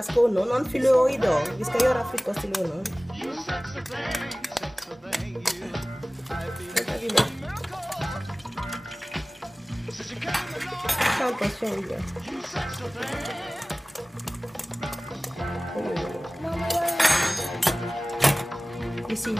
göra skåne, någon fyller år idag. Vi ska göra frukost till honom. Campos kände. Ici.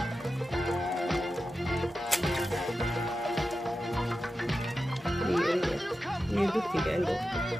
Ni är duktiga ändå.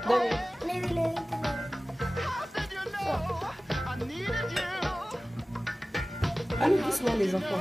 Där. Allez doucement les enfants.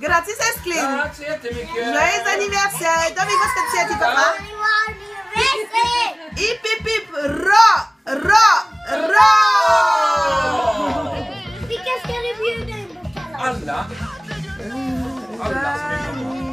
Gratis älskling! Tack så jättemycket! Joyeux anniversaire! Ska säga till pappa? Anniversary! Hipp hipp hipp! Ra! Ra! Ra! Vilka ska du bjuda in på kalas? Alla! Alla som vill komma.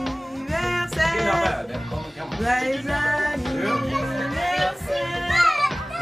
Hela världen kommer komma.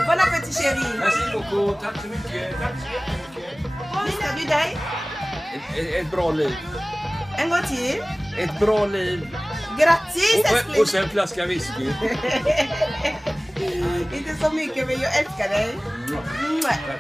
Bon appétit chérie! Merci beaucoup, tack så mycket. Tack så jättemycket. Önskar du dig? Ett, ett, ett bra liv. En gång till. Ett bra liv. Grattis Och, och älskling! sen en flaska whisky. Inte så mycket men jag älskar dig. Mwah.